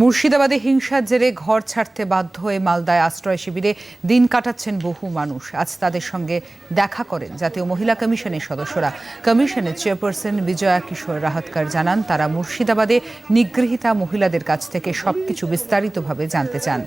মুর্শিদাবাদে হিংসার জেরে ঘর ছাড়তে বাধ্য হয়ে মালদায় আশ্রয় শিবিরে দিন কাটাচ্ছেন বহু মানুষ। আজ তাদের সঙ্গে দেখা করেন জাতীয় মহিলা কমিশনের সদস্যরা। কমিশনের চেয়ারপারসন বিজয়া কিশোর রাহাতকার জানান, তারা মুর্শিদাবাদে নিগৃহীতা মহিলাদের কাছ থেকে সবকিছু বিস্তারিতভাবে জানতে চান।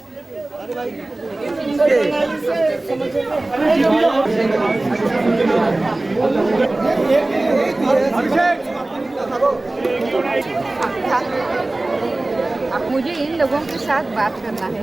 मुझे इन लोगों के साथ बात करना है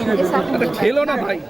उनके साथ मुझे खेलो ना भाई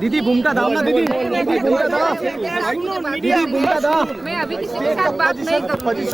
दीदी भूमिका दाओ ना दीदी दीदी भूमिका दाओ दीदी भूमिका दाओ मैं अभी किसी के साथ बात नहीं करूँगी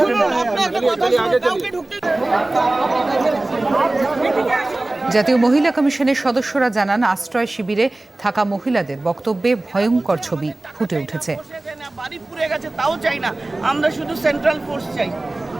জাতীয় মহিলা কমিশনের সদস্যরা জানান আশ্রয় শিবিরে থাকা মহিলাদের বক্তব্যে ভয়ঙ্কর ছবি ফুটে উঠেছে না, বাড়ি পুড়ে গেছে তাও চাই না আমরা শুধু সেন্ট্রাল ফোর্স চাই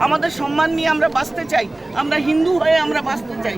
আমাদের সম্মান নিয়ে আমরা বাঁচতে চাই, আমরা হিন্দু হয়ে আমরা বাঁচতে চাই।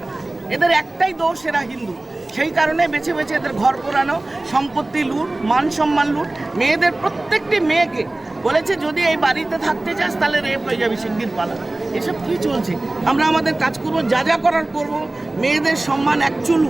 এদের একটাই দোষ এরা হিন্দু। সেই কারণে বেছে বেছে এদের ঘর পোড়ানো, সম্পত্তি লুট, মান সম্মান লুট, মেয়েদের প্রত্যেকটি মেয়েকে বলেছে, যদি এই বাড়িতে থাকতে চাস, তাহলে রেপ হয়ে যাবে শিগগির পালা। এসব কি চলছে? আমরা আমাদের কাজ করব, যা যা করার করব, মেয়েদের সম্মান একচুল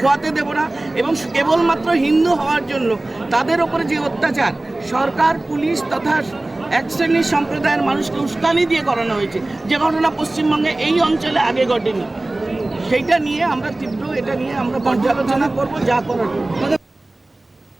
খোয়াতে দেব না এবং কেবলমাত্র হিন্দু হওয়ার জন্য তাদের ওপরে যে অত্যাচার, সরকার, পুলিশ তথা এক শ্রেণির সম্প্রদায়ের মানুষকে উস্কানি দিয়ে করানো হয়েছে যে ঘটনা পশ্চিমবঙ্গে এই অঞ্চলে আগে ঘটেনি, সেইটা নিয়ে আমরা তীব্র এটা নিয়ে আমরা পর্যালোচনা করব, যা করার।